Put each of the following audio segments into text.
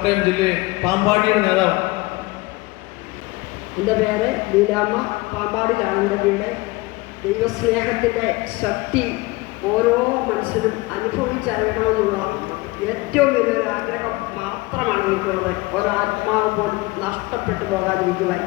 കോട്ടയം ജില്ലയിൽ പാമ്പാടിയുടെ നേതാവ്. എന്റെ പേര് ലീലാമ്മ. പാമ്പാടിലാണ് എന്റെ വീട്. ദൈവസ്നേഹത്തിന്റെ ശക്തി ഓരോ മനുഷ്യരും അനുഭവിച്ചറിയണമെന്നുള്ള ഏറ്റവും വലിയൊരു ആഗ്രഹം മാത്രമാണ് എനിക്കുള്ളത്. ഒരാത്മാവ് പോലും നഷ്ടപ്പെട്ടു പോകാതിരിക്കുവാൻ.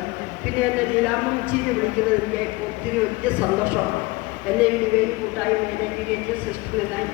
പിന്നെ എന്നെ ലീലാമ്മ ഉച്ചീന്ന് വിളിക്കുന്നത് എനിക്ക് ഒത്തിരി വലിയ സന്തോഷമാണ് എന്നെ ഈ ഡിവൈൻ കൂട്ടായ്മ എന്നെ എച്ച് സിസ്റ്ററിനായി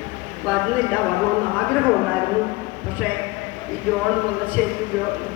വരുന്നില്ല വരണമെന്ന് ആഗ്രഹമുണ്ടായിരുന്നു. പക്ഷേ ഈ ജോൺ മുല്ലശ്ശേരി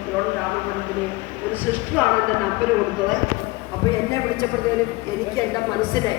ജോൺ രാമചന്ദ്രന് ഒരു സിസ്റ്ററാണ് എന്റെ നമ്പർ കൊടുത്തത്. അപ്പോൾ എന്നെ വിളിച്ചപ്പോഴത്തേനും എനിക്ക് എന്റെ മനസ്സിനെ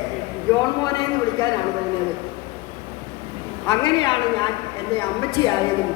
ജോൺ മോനെ എന്ന് വിളിക്കാനാണ് തോന്നിയത് അങ്ങനെയാണ് ഞാൻ എന്റെ അമ്മച്ചിയായതും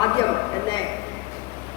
ആദ്യം എന്നെ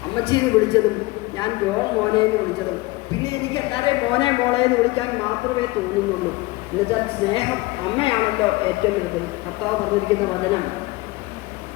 അമ്മച്ചിന്ന് വിളിച്ചതും ഞാൻ ജോൺ മോനെ എന്ന് വിളിച്ചതും. പിന്നെ എനിക്ക് എല്ലാവരെയും മോനെ മോളെ എന്ന് വിളിക്കാൻ മാത്രമേ തോന്നുന്നുള്ളൂ. എന്നുവെച്ചാൽ സ്നേഹം അമ്മയാണല്ലോ ഏറ്റവും വലുത്. കർത്താവ് പറഞ്ഞിരിക്കുന്ന വചനം.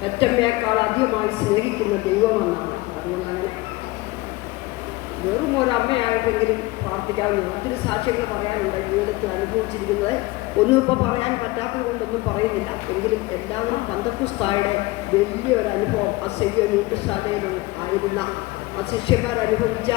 പെറ്റമ്മയേക്കാൾ അധികമായി സ്നേഹിക്കുന്ന ദൈവമെന്നാണ് അതുകൊണ്ട് അങ്ങനെ വെറും ഒരു അമ്മയായിട്ടെങ്കിലും പ്രാർത്ഥിക്കാവുന്നു ഒത്തിരി സാക്ഷ്യങ്ങൾ പറയാനുണ്ട്. ജീവിതത്തിൽ അനുഭവിച്ചിരിക്കുന്നത് ഒന്നും ഇപ്പോൾ പറയാൻ പറ്റാത്തത് കൊണ്ടൊന്നും പറയുന്നില്ല. എങ്കിലും എല്ലാവരും പന്തക്കുസ്തായുടെ വലിയൊരു അനുഭവം ആ സെയ്യോ നീട്ടുശാലയിൽ ആയിരുന്ന ആ ശിഷ്യന്മാർ അനുഭവിച്ച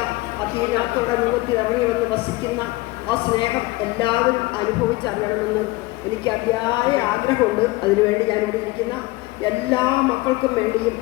അധീനത്തോടെ രൂപത്തിൽ ഇറങ്ങി വന്ന് വസിക്കുന്ന ആ സ്നേഹം എല്ലാവരും അനുഭവിച്ചറിയണമെന്ന് എനിക്ക് അതിയായ ആഗ്രഹമുണ്ട്. അതിനുവേണ്ടി ഞാനിവിടെ ഇരിക്കുന്ന എല്ലാ മക്കൾക്കും വേണ്ടിയും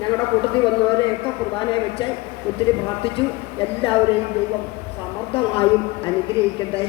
ഞങ്ങളുടെ കൂട്ടത്തിൽ വന്നവരെയൊക്കെ കുർബാനയെ വെച്ച് ഒത്തിരി പ്രാർത്ഥിച്ചു. എല്ലാവരെയും ദൈവം സമർത്ഥമായും അനുഗ്രഹിക്കട്ടെ.